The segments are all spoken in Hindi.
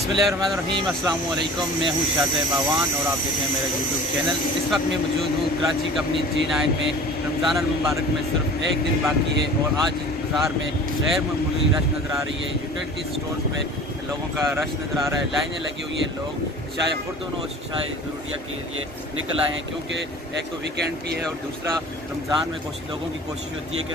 बसमीम अल्लाम मैं हूँ शाह बावान और आप देख रहे हैं मेरा यूट्यूब चैनल इस वक्त मैं मौजूद हूँ कराची कंपनी जी नाइन में। रमज़ान मुबारक में सिर्फ़ एक दिन बाकी है और आज बाज़ार में गैर मामूली रश नज़र आ रही है। यूटिलिटी स्टोर्स में लोगों का रश नज़र आ रहा है। लाइनें लगी हुई हैं लोग। शायद खुर्दों और शायद ज़रूरिया के लिए निकल आए हैं क्योंकि एक तो वीकेंड भी है और दूसरा रमज़ान में कोशिश लोगों की कोशिश होती है कि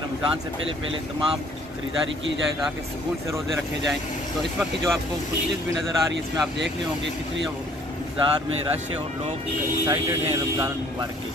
रमज़ान से पहले पहले तमाम ख़रीदारी की जाए, ताकि सुकून से रोज़े रखे जाएँ। तो इस वक्त की जो आपको फुटेज भी नज़र आ रही है, इसमें आप देख रहे होंगे कितनी इंतज़ार में रश है और लोग एक्साइटेड हैं रमज़ान मुबारक की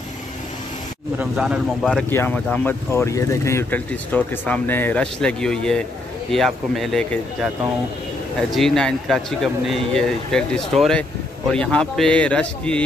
रमज़ान मुबारक की आमद आमद, और ये देखें यूटिलिटी स्टोर के सामने रश लगी हुई है। ये आपको मैं लेके जाता हूँ। जी नाइन कराची कंपनी ये यूटिलिटी स्टोर है, और यहाँ पे रश की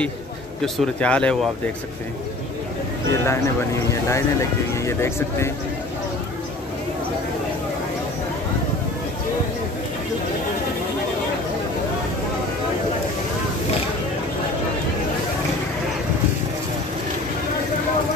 जो सूरत हाल है वो आप देख सकते हैं। ये लाइनें बनी हुई हैं, लाइनें लगी हुई हैं, ये देख सकते हैं।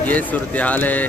ये सूरत हाल है।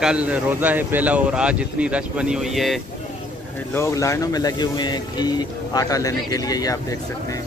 कल रोज़ा है पहला और आज इतनी रश बनी हुई है। लोग लाइनों में लगे हुए हैं घी आटा लेने के लिए, ये आप देख सकते हैं।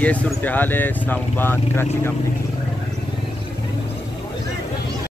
ये सूरत हाल है इस्लामाबाद, कराची कंपनी